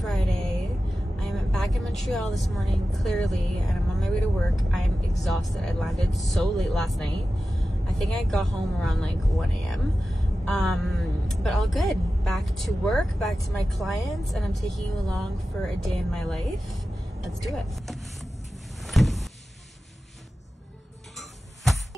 Friday. I'm back in Montreal this morning, clearly, and I'm on my way to work. I'm exhausted. I landed so late last night. I think I got home around like 1 a.m. Um, but all good. Back to work, back to my clients, and I'm taking you along for a day in my life. Let's do it.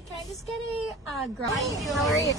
Can I just get a uh, grind? How are you?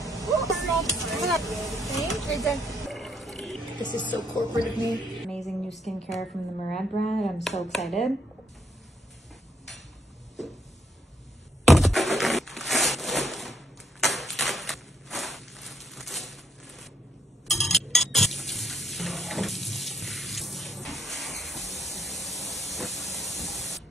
This is so corporate of me. Amazing new skincare from the Murad brand. I'm so excited.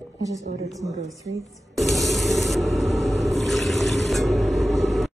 I just ordered some groceries.